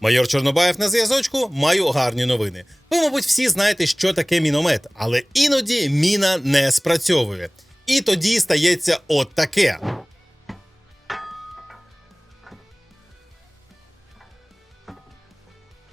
Майор Чорнобаєв на зв'язочку, маю гарні новини. Ви, мабуть, всі знаєте, що таке міномет, але іноді міна не спрацьовує. І тоді стається от таке.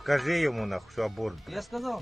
Кажи йому нахуй, що аборт. Я сказал,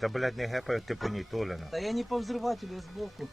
Та блядь, не гепай, ти по ній Толіна. да я не по взрывателю, я сбоку.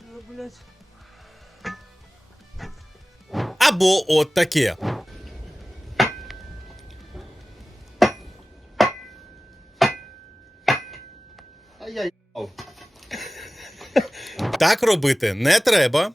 Да, блядь. Або от таке. Так робити не треба.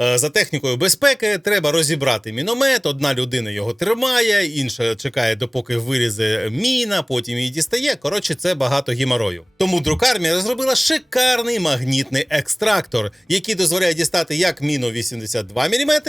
Е, За технікою безпеки треба розібрати міномет. Одна людина його тримає, інша чекає, допоки вилізе міна, потім її дістає. Коротше, це багато гімарою. Тому друкармія розробила шикарний магнітний екстрактор, який дозволяє дістати як міну 82 мм,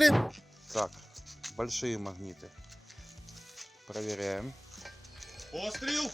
Так, большие магниты. Проверяем. Постріл!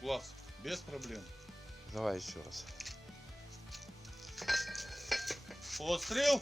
Класс, без проблем. Давай еще раз. Пострел.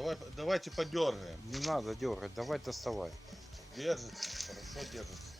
Давай, давайте подергаем. Не надо дергать, давай доставай. Держится, хорошо держится.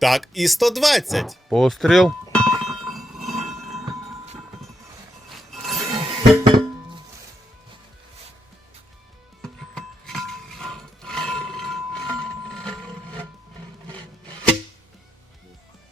Так і 120. Постріл.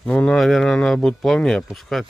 Ну, наверное, надо будет плавнее опускать.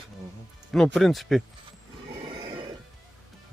Ну, в принципе,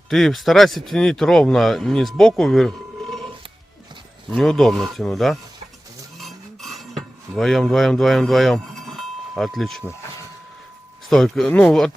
ты старайся тянуть ровно, не сбоку вверх. Неудобно тянуть, да? Вдвоем, вдвоем, вдвоем, вдвоем. Отлично. Стой, ну, от...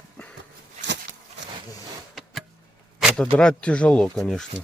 отодрать тяжело, конечно.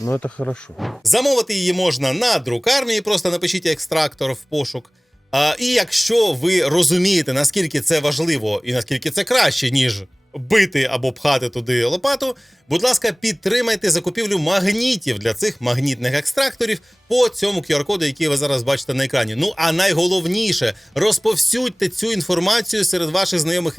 Но это хорошо. Замовити її можна на друкармії, просто напишіть екстрактор в пошук. А, і якщо ви розумієте, наскільки це важливо і наскільки це краще, ніж бити або пхати туди лопату, будь ласка, підтримайте закупівлю магнітів для цих магнітних екстракторів по цьому QR-коду, який ви зараз бачите на екрані. Ну а найголовніше, розповсюдьте цю інформацію серед ваших знайомих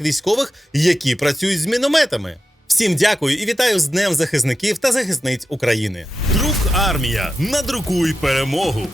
військових, які працюють з мінометами. Всім дякую і вітаю з Днем захисників та захисниць України. Друк армія. Надрукуй перемогу.